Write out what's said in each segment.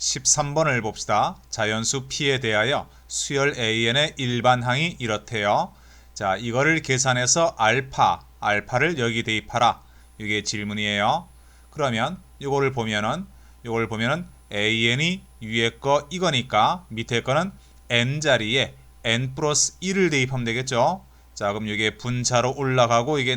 13번을 봅시다. 자연수 P에 대하여 수열 AN의 일반항이 이렇대요. 자, 이거를 계산해서 알파, 알파를 여기 대입하라. 이게 질문이에요. 그러면 이거를 보면은 이걸 보면은 AN이 위에 거 이거니까 밑에 거는 n 자리에 n 플러스 1을 대입하면 되겠죠. 자, 그럼 이게 분자로 올라가고 이게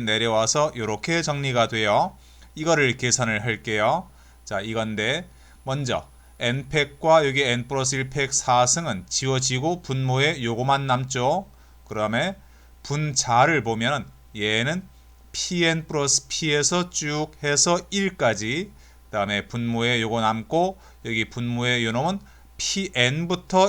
내려와서 이렇게 정리가 돼요. 이거를 계산을 할게요. 자, 이건데 먼저 n팩과 여기 n 플러스 1팩 4승은 지워지고 분모에 요거만 남죠. 그 다음에 분자를 보면은 얘는 pn 플러스 p에서 쭉 해서 1까지 그 다음에 분모에 요거 남고 여기 분모에 요 놈은 pn부터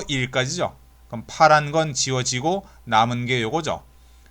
1까지죠. 그럼 파란 건 지워지고 남은 게 요거죠.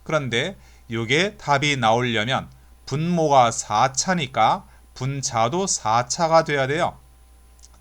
그런데 요게 답이 나오려면 분모가 4차니까 분자도 4차가 돼야 돼요.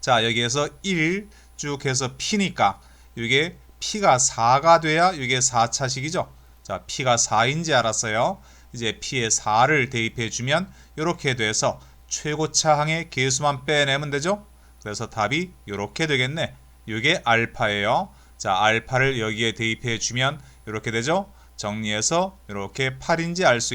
자, 여기에서 1 쭉 해서 P니까 이게 P가 4가 돼야 이게 4차식이죠. 자, P가 4인지 알았어요. 이제 P에 4를 대입해 주면 이렇게 돼서 최고차 항의 개수만 빼내면 되죠. 그래서 답이 이렇게 되겠네. 이게 알파예요. 자, 알파를 여기에 대입해 주면 이렇게 되죠. 정리해서 이렇게 8인지 알 수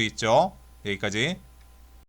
있죠. 여기까지